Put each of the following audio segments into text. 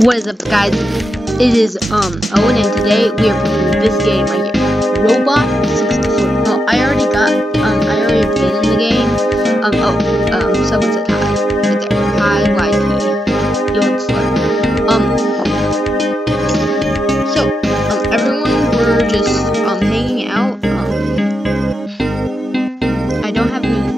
What is up guys? It is um Owen and today we are playing this game right here. Robot 64. Oh, I already got um I already been in the game. Um oh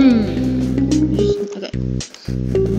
Hmm. Okay.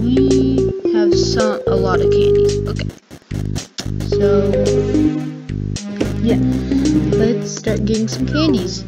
We have some a lot of candies. Okay. So yeah, let's start getting some candies.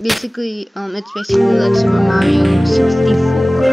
Basically, um, it's basically like Super Mario 64.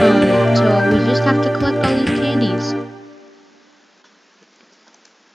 Um, so we just have to collect all these candies.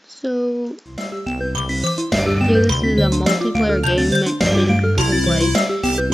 So, yeah, this is a multiplayer game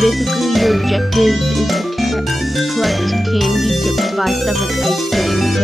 Basically, your objective is to collect candy to buy stuff and ice cream to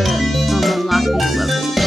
um, unlock new levels.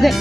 Okay.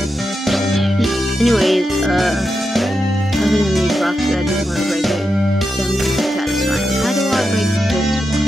Anyways, uh, nothing in these boxes. I just want to break it. Them satisfying. How do I break this one?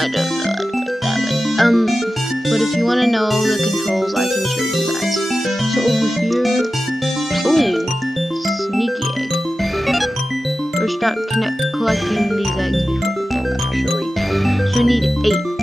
I don't know how to break that one. Um, but if you want to know the controls, I can show you guys. So over here, oh, sneaky egg. Or start connect collecting these eggs before. Actually, so we need eight.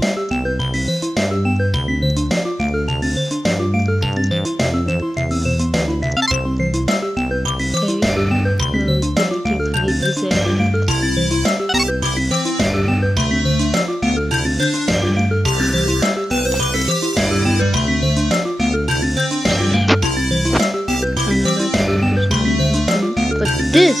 But this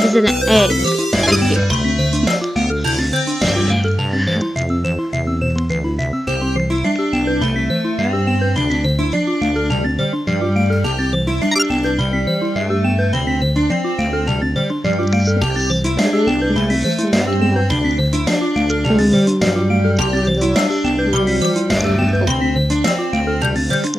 is an egg. Right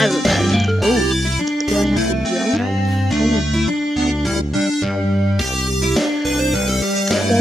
I. Oh, do I have to jump? Oh.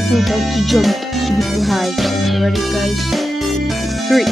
To jump super high. Ready, guys? Three,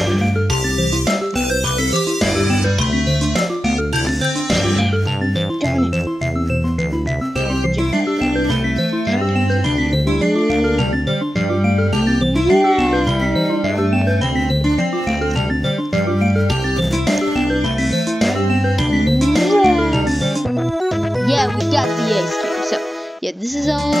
is all.